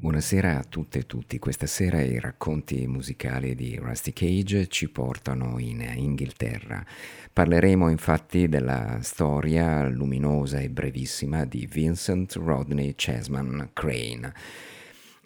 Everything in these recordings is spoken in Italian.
Buonasera a tutte e tutti. Questa sera i racconti musicali di Rusty Cage ci portano in Inghilterra. Parleremo infatti della storia luminosa e brevissima di Vincent Rodney Chessman Crane.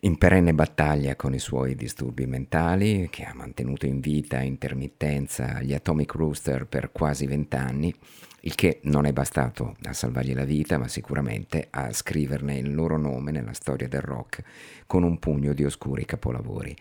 In perenne battaglia con i suoi disturbi mentali, che ha mantenuto in vita a intermittenza gli Atomic Rooster per quasi vent'anni, il che non è bastato a salvargli la vita, ma sicuramente a scriverne il loro nome nella storia del rock con un pugno di oscuri capolavori.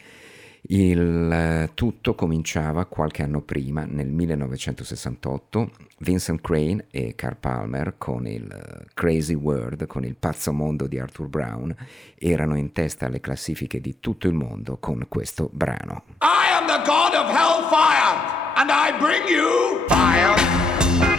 Il eh, tutto cominciava qualche anno prima, nel 1968, Vincent Crane e Carl Palmer con il eh, Crazy World, con il pazzo mondo di Arthur Brown, erano in testa alle classifiche di tutto il mondo con questo brano. I am the god of hellfire and I bring you fire.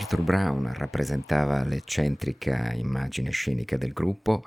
Arthur Brown rappresentava l'eccentrica immagine scenica del gruppo,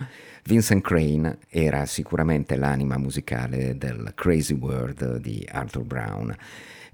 Vincent Crane era sicuramente l'anima musicale del Crazy World di Arthur Brown.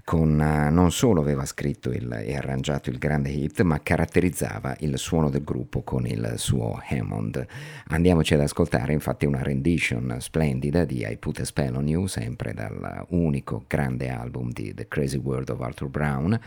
Con, uh, non solo aveva scritto il, e arrangiato il grande hit, ma caratterizzava il suono del gruppo con il suo Hammond. Andiamoci ad ascoltare infatti una rendition splendida di I Put a Spell on You, sempre dall'unico grande album di The Crazy World of Arthur Brown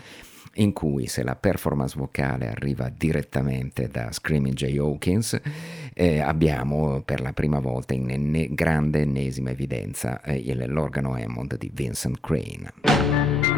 in cui se la performance vocale arriva direttamente da Screaming Jay Hawkins, eh, abbiamo per la prima volta in enne- grande ennesima evidenza eh, l'organo Hammond di Vincent Crane.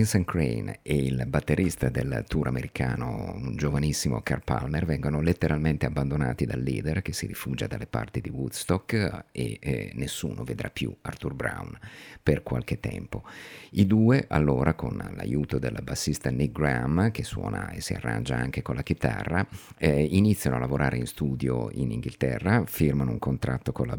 Vincent Crane e il batterista del tour americano, un giovanissimo Carl Palmer, vengono letteralmente abbandonati dal leader che si rifugia dalle parti di Woodstock e eh, nessuno vedrà più Arthur Brown per qualche tempo. I due allora, con l'aiuto del bassista Nick Graham, che suona e si arrangia anche con la chitarra, eh, iniziano a lavorare in studio in Inghilterra, firmano un contratto con la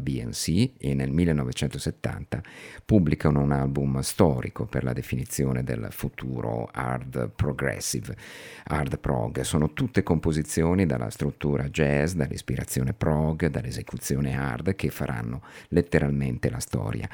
BNC e nel 1970 pubblicano un album storico per la definizione del futuro hard progressive, hard prog. Sono tutte composizioni dalla struttura jazz, dall'ispirazione prog, dall'esecuzione hard che faranno letteralmente la storia.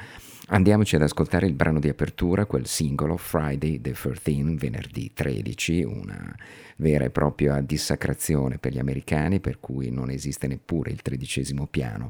Andiamoci ad ascoltare il brano di apertura, quel singolo Friday the 13, venerdì 13, una vera e propria dissacrazione per gli americani, per cui non esiste neppure il tredicesimo piano.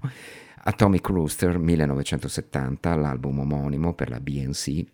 Atomic Rooster 1970, l'album omonimo per la BNC,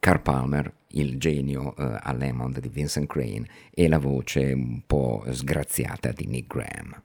Carl Palmer, il genio uh, a Lemond di Vincent Crane e la voce un po' sgraziata di Nick Graham.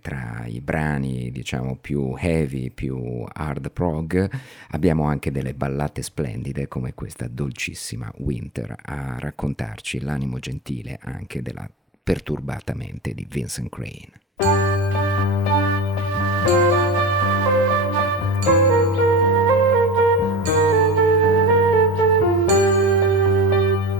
Tra i brani diciamo più heavy, più hard prog abbiamo anche delle ballate splendide come questa dolcissima Winter a raccontarci l'animo gentile anche della perturbata mente di Vincent Crane.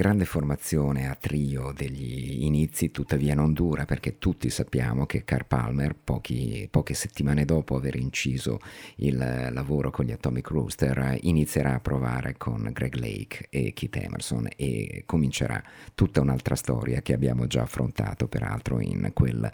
Grande formazione a trio degli inizi tuttavia non dura perché tutti sappiamo che Carl Palmer, pochi, poche settimane dopo aver inciso il lavoro con gli Atomic Rooster, inizierà a provare con Greg Lake e Keith Emerson e comincerà tutta un'altra storia che abbiamo già affrontato peraltro in quel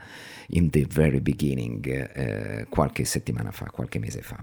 In the Very Beginning eh, qualche settimana fa, qualche mese fa.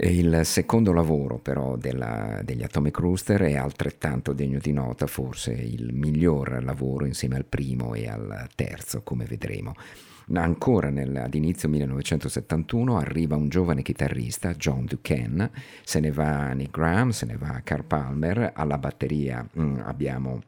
Il secondo lavoro però della, degli Atomic Rooster è altrettanto degno di nota, forse il miglior lavoro insieme al primo e al terzo, come vedremo. Ancora nel, ad inizio 1971 arriva un giovane chitarrista, John Duquesne, se ne va Nick Graham, se ne va Carl Palmer, alla batteria mh, mm, abbiamo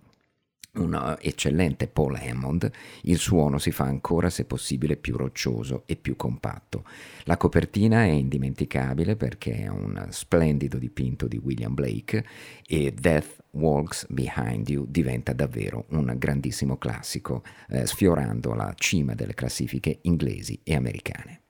un eccellente Paul Hammond, il suono si fa ancora se possibile più roccioso e più compatto. La copertina è indimenticabile perché è un splendido dipinto di William Blake e Death Walks Behind You diventa davvero un grandissimo classico, eh, sfiorando la cima delle classifiche inglesi e americane.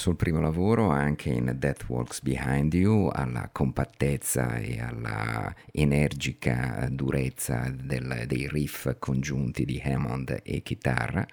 Sul primo lavoro, anche in Death Walks Behind You, alla compattezza e alla energica durezza del, dei riff congiunti di Hammond e chitarra,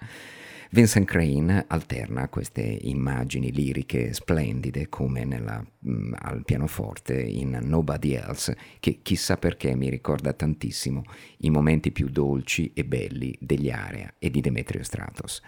Vincent Crane alterna queste immagini liriche splendide come nella, mh, mm, al pianoforte in Nobody Else, che chissà perché mi ricorda tantissimo i momenti più dolci e belli degli Area e di Demetrio Stratos.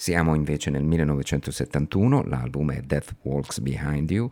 Siamo invece nel 1971, l'album è Death Walks Behind You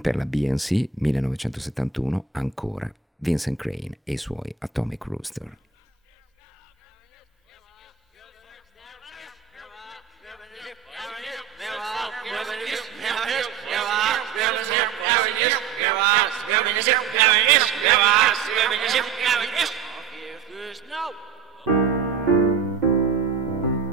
per la BNC 1971 ancora Vincent Crane e i suoi Atomic Rooster.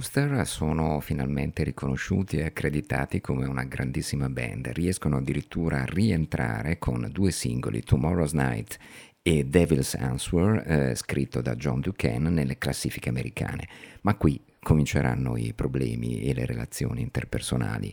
Rooster sono finalmente riconosciuti e accreditati come una grandissima band, riescono addirittura a rientrare con due singoli, Tomorrow's Night e Devil's Answer, eh, scritto da John Duquesne, nelle classifiche americane. Ma qui cominceranno i problemi e le relazioni interpersonali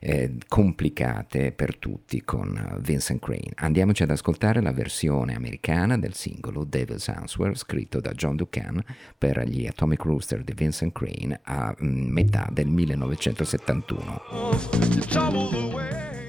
eh, complicate per tutti con Vincent Crane. Andiamoci ad ascoltare la versione americana del singolo Devil's Answer scritto da John Ducan per gli Atomic Rooster di Vincent Crane a mm, metà del 1971.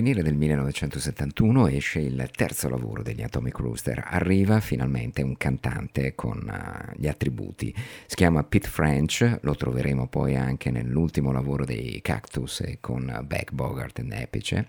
Finire del 1971 esce il terzo lavoro degli Atomic Rooster. Arriva finalmente un cantante con uh, gli attributi. Si chiama Pete French, lo troveremo poi anche nell'ultimo lavoro dei Cactus con Beck, Bogart e Nepice.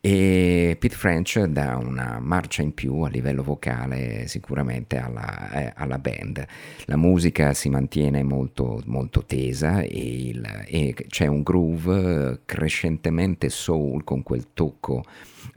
E Pete French dà una marcia in più a livello vocale sicuramente alla, eh, alla band. La musica si mantiene molto, molto tesa e, il, e c'è un groove crescentemente soul con quel tocco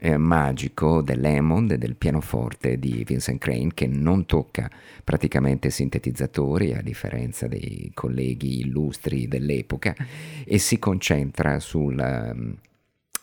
eh, magico dell'Hammond e del pianoforte di Vincent Crane che non tocca praticamente sintetizzatori a differenza dei colleghi illustri dell'epoca e si concentra sul,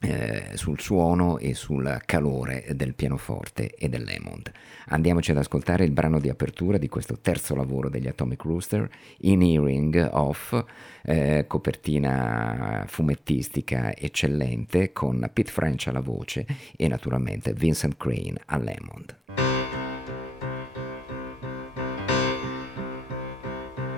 eh, sul suono e sul calore del pianoforte e dell'Hammond. Andiamoci ad ascoltare il brano di apertura di questo terzo lavoro degli Atomic Rooster, In Earring Off, eh, copertina fumettistica eccellente con Pete French alla voce e naturalmente Vincent Crane all'Hammond.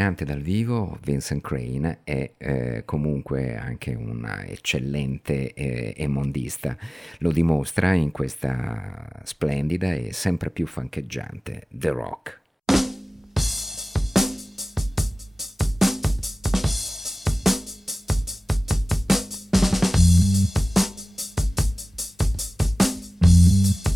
Trascinante dal vivo, Vincent Crane è eh, comunque anche un eccellente eh, emondista. Lo dimostra in questa splendida e sempre più fancheggiante The Rock.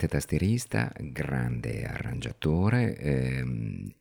Eccellente tastierista, grande arrangiatore ehm,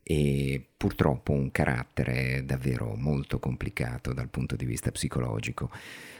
un carattere davvero molto complicato dal punto di vista psicologico.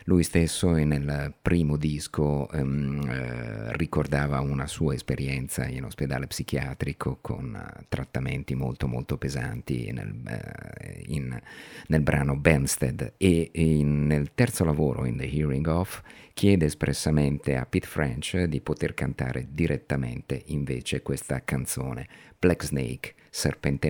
Lui stesso nel primo disco ehm, eh, ricordava una sua esperienza in ospedale psichiatrico con uh, trattamenti molto molto pesanti nel, uh, in, nel brano Bensted e in, nel terzo lavoro, in The Hearing Of, chiede espressamente a Pete French di poter cantare direttamente invece questa canzone, Black Snake, serpente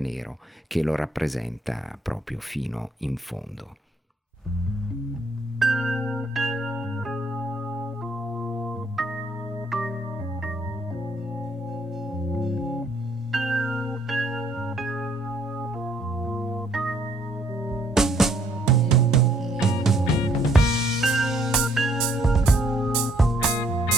nero che lo rappresenta proprio fino in fondo. thank you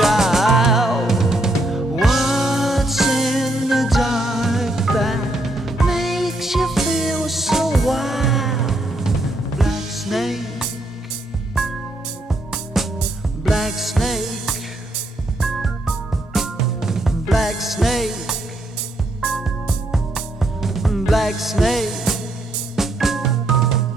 escuchar.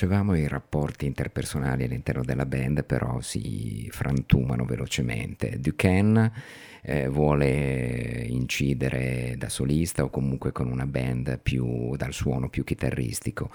Dicevamo i rapporti interpersonali all'interno della band però si frantumano velocemente. Duquesne eh, vuole incidere da solista o comunque con una band più dal suono più chitarristico.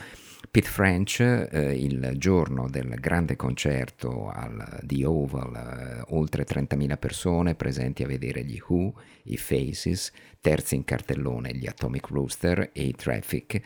Pete French, eh, il giorno del grande concerto al The Oval, eh, oltre 30.000 persone presenti a vedere gli Who, i Faces, terzi in cartellone gli Atomic Rooster e i Traffic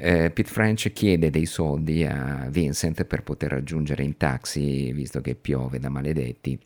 eh, Pete French chiede dei soldi a Vincent per poter raggiungere in taxi, visto che piove da maledetti,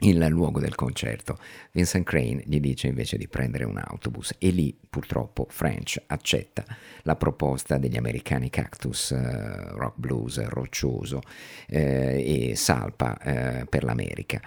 il luogo del concerto. Vincent Crane gli dice invece di prendere un autobus e lì purtroppo French accetta la proposta degli americani Cactus eh, rock blues roccioso eh, e salpa eh, per l'America.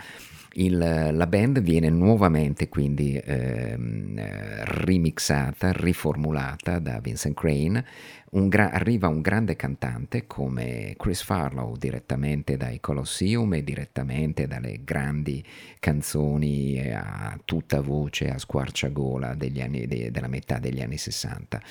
Il, la band viene nuovamente quindi ehm, remixata, riformulata da Vincent Crane, un gra- arriva un grande cantante come Chris Farlow direttamente dai Colosseum e direttamente dalle grandi canzoni a tutta voce, a squarciagola anni, de- della metà degli anni 60.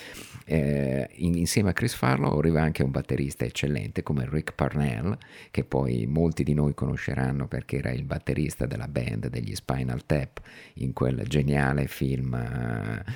Eh, in- insieme a Chris Farlow arriva anche un batterista eccellente come Rick Parnell, che poi molti di noi conosceranno perché era il batterista della band degli Spinal Tap in quel geniale film. Uh,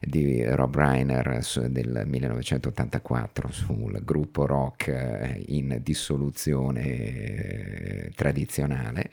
di Rob Reiner del 1984 sul gruppo rock eh, in dissoluzione eh, tradizionale.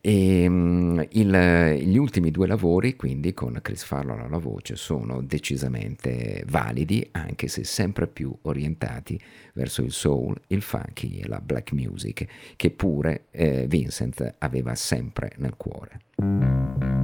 E mm, il, gli ultimi due lavori, quindi con Chris Farlow alla voce, sono decisamente validi, anche se sempre più orientati verso il soul, il funky e la black music, che pure eh, Vincent aveva sempre nel cuore.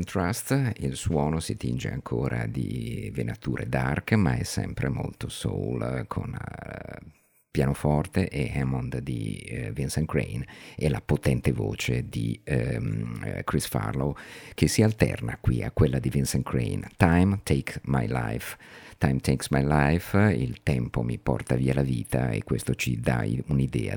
Can Trust il suono si tinge ancora di venature dark, ma è sempre molto soul con uh, pianoforte e Hammond di uh, Vincent Crane e la potente voce di um, Chris Farlow che si alterna qui a quella di Vincent Crane. Time Take My Life. Time Takes My Life, il tempo mi porta via la vita e questo ci dà un'idea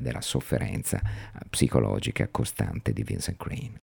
della sofferenza psicologica costante di Vincent Crane.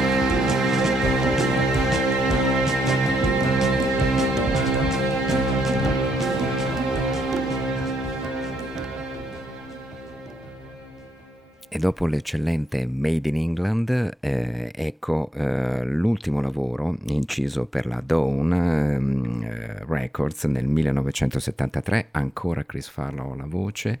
Dopo l'eccellente Made in England, eh, ecco eh, l'ultimo lavoro inciso per la Dawn ehm, eh, Records nel 1973, ancora Chris Farlow alla voce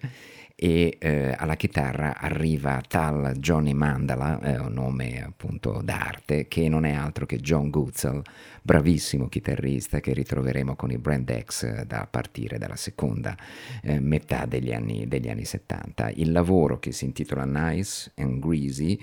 e eh, alla chitarra arriva tal Johnny Mandala, eh, un nome appunto d'arte, che non è altro che John Gutzel, bravissimo chitarrista che ritroveremo con i Brand X eh, da partire dalla seconda eh, metà degli anni, degli anni 70. Il lavoro che si intitola Nice and Greasy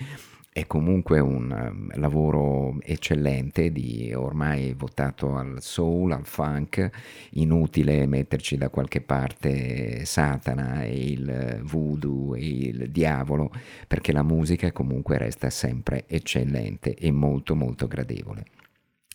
è comunque un um, lavoro eccellente di ormai votato al soul, al funk, inutile metterci da qualche parte Satana e il voodoo e il diavolo, perché la musica comunque resta sempre eccellente e molto molto gradevole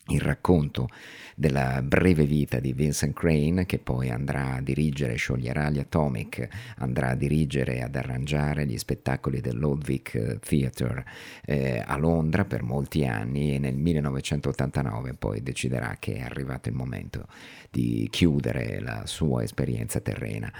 il racconto della breve vita di Vincent Crane, che poi andrà a dirigere, scioglierà gli Atomic, andrà a dirigere e ad arrangiare gli spettacoli dell'Old Theatre eh, a Londra per molti anni e nel 1989 poi deciderà che è arrivato il momento di chiudere la sua esperienza terrena.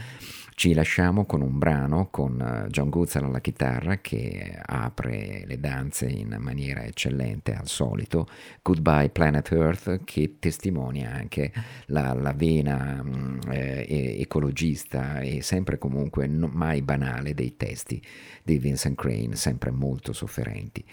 Ci lasciamo con un brano con eh, John Guzzal alla chitarra che apre le danze in maniera eccellente al solito, Goodbye Planet Earth che testimonia anche la, la vena mm, eh, ecologista e sempre comunque mai banale dei testi di Vincent Crane, sempre molto sofferenti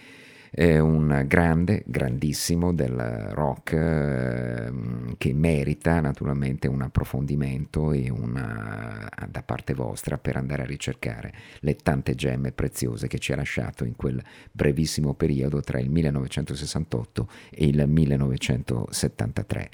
è un grande, grandissimo del rock eh, che merita naturalmente un approfondimento e una, da parte vostra per andare a ricercare le tante gemme preziose che ci ha lasciato in quel brevissimo periodo tra il 1968 e il 1973.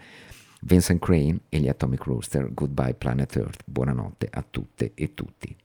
Vincent Crane e gli Atomic Rooster, Goodbye Planet Earth, buonanotte a tutte e tutti.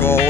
Earth.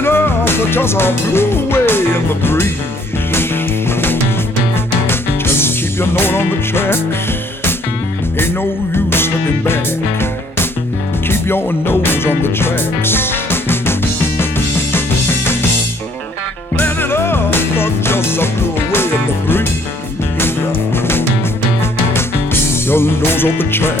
On the track.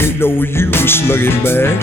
Ain't no use looking back.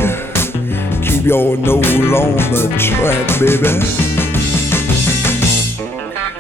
Keep your nose on the track, baby.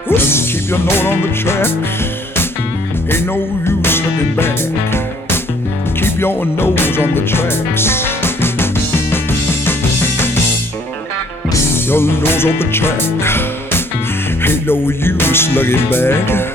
Just keep your nose on the track. Ain't no use looking back. Keep your nose on the tracks. Your nose on the track. Ain't no use looking back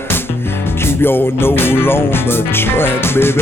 your nose on the track, baby.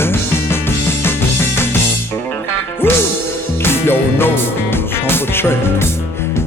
Woo! Keep your nose on the track.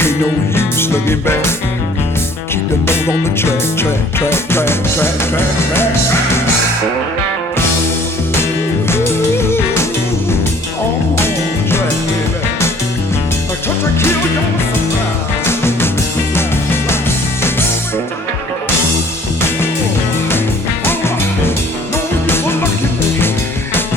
Ain't no use looking back. Keep your nose on the track, track, track, track, track, track, track.